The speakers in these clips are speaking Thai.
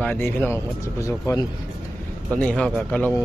บายดีพี่น้องวัดสุขสุขคน ตอนนี้เฮาก็ก็ลง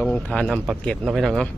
ลงทานนำปลาเก็ตเนาะพี่น้องเนาะ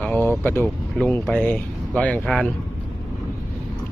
เอากระดูกลุงไปร้อยอังคาร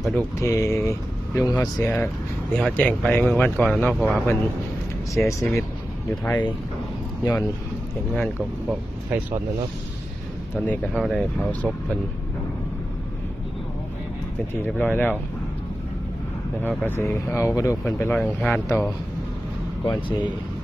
กระดูกที่ลุงเขาเสียที่เขาแจ้งไปเมื่อวันก่อนเนาะเพราะว่าเพิ่นเสียชีวิตอยู่ไทยย้อนเห็นงานกับพวกไทยสอนนะเนาะตอนนี้ก็เฮาได้เผาศพเพิ่นเป็นทีเรียบร้อยแล้ว แล้วเราก็สิเอากระดูกเพิ่นไปลอยอังคารต่อ ก่อนสิ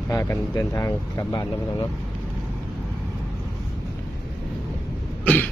พากันเดินทางกลับบ้านเนาะพี่น้องเนาะ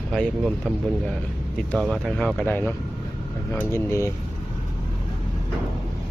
ใครอยากร่วมทำบุญก็ติดต่อมาทางเฮาก็ได้เนาะทางเฮายินดี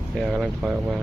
เรือกำลังถอยออกมา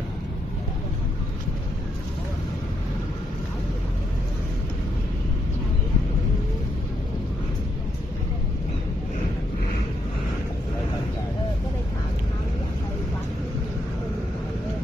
ก็เลยถามเขาอยากไปวัดที่มีคนอยู่ไหนเลย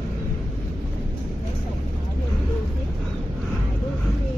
ไม่ส่งเขาดูดูสิถ่ายรูปที่มี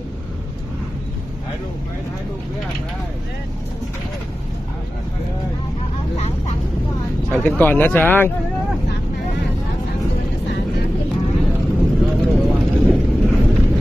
ถ่ายรูปไหมถ่ายรูปเรื่องได้ เอาเอาสั่งสั่ง ก่อนสั่งขึ้นก่อนนะช้าง สั่งมาเอาสั่งเลยสั่งมาขึ้นมา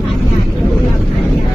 ขาใหญ่ดูราคาใหญ่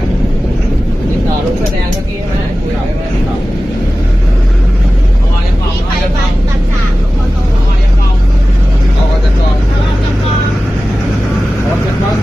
ติดต่อลูกแสดงเมื่อกี้ไหมคุยไหมต่อเอาอะไรเปล่า ที่ เอา ไป อะไรเป วั ล่า ดต่างๆหลวงพ่อโต เอาอะไรเปล่าเอาจะกอง เราจะกอง เอาจะกอง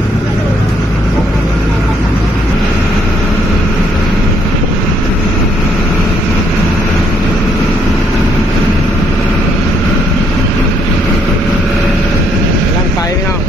ลังไปพี่น้อง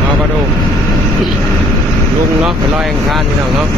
เอากระดูกลุงเนาะไปลอยอังคารพี่น้องเนาะ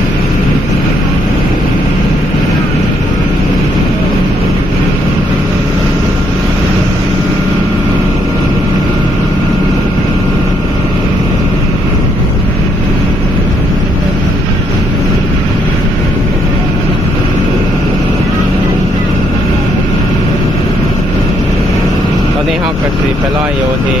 ตอนนี้เราก็สิไปลอยอยู่ที่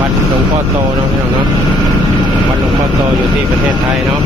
วัดหลวงพ่อโตเนาะพี่น้องเนาะวัดหลวงพ่อโตอยู่ที่ประเทศไทยเนาะ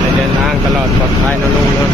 ให้เดินทางตลอดปลอดภัยนะลุงเนาะ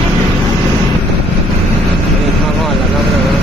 นี่ข้าวหอดแล้วเนาะพี่น้องเนาะ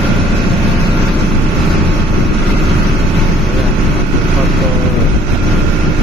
ขอบคุณ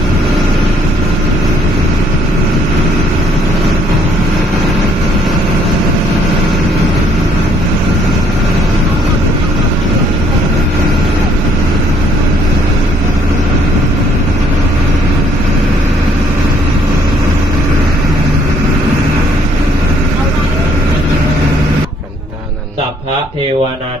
ขันตานัน สัพพะเท วานัน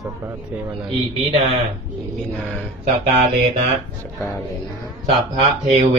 สัพพะเทวนาอิมินา อิมินา สกาเลนะสกาเลนะ สัพพะเทเว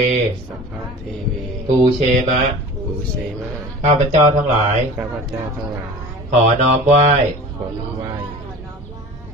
สัพพะเทเว ตูเชมะปูเสมาข้าพเจ้าทั้งหลาย ข้าพเจ้าทั้งหลาย ขอน้อมไหว้ ขอน้อมไหว้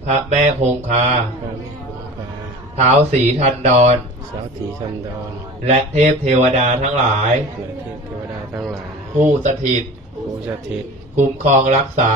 พระแม่คงคาพระมิคงคาเท้าสีทันดรสาวถีสันดรและเทพเทวดาทั้งหลายเหนือเทพเทวดาทั้งหลาย ผู้สถิต ผู้สถิต คุ้มครองรักษา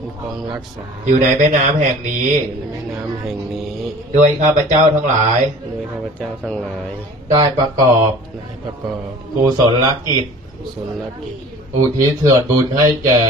ผู้ครองรักษา อยู่ในแม่น้ำแห่งนี้อยู่ในแม่น้ำแห่งนี้ ด้วยข้าพเจ้าทั้งหลาย ด้วยข้าพเจ้าทั้งหลาย ได้ประกอบ ได้ประกอบกุศลกิจกุศลกิจ อุทิศส่วนบุญให้แก่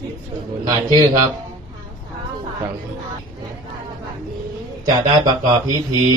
สิทธิ์ส่วนบุญอ่านชื่อครับสั่งจะได้ประกอบพิธี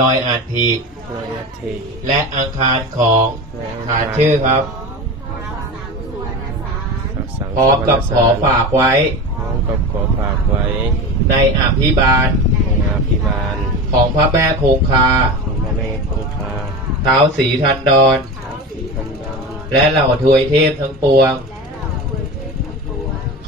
ลอยอัฐิร้อยนาทีและอังคารของและอังคารฐานชื่อครับ สั่งพร้อมกับขอฝากไว้ พร้อมกับขอฝากไว้ ในอภิบาลในงานพิบาล ของพระแม่คงคาของพระแม่คงคาเท้าสีทันดรท้าวสีพันดอนและเหล่าทวยเทพทั้งปวง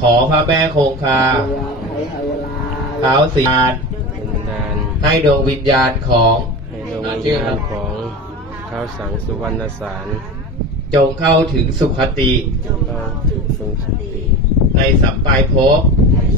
ขอพระแม่คงคาเท้าสีทานเป็นบันดาลให้ดวงวิญญาณของให้ดวงวงวิญญาณของท้าวสังสุวรรณสาร จงเข้าถึงสุขติเราทรงสติในสัมปายภพ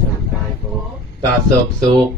สัมปายภพประสบสุข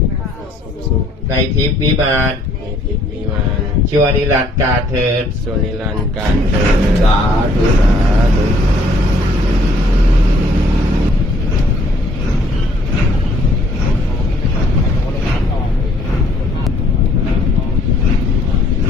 สุขสุข ในทิพย์วิมานในทิพย์วิมานชั่วนิรันดร์การเทินส่วนนิรันดร์การเกิดสาธุสาธุ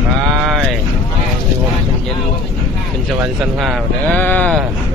ไปสงบเย็นเป็น สวรรค์สันผ้าเด้อ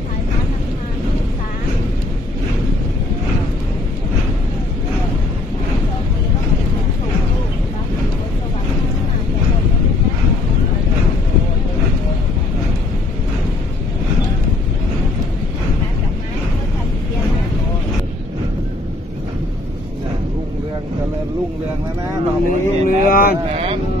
รุ่งเรืองเจริญรุ่งเรืองแล้วนะรุ่งเรืองรุ่งเรือง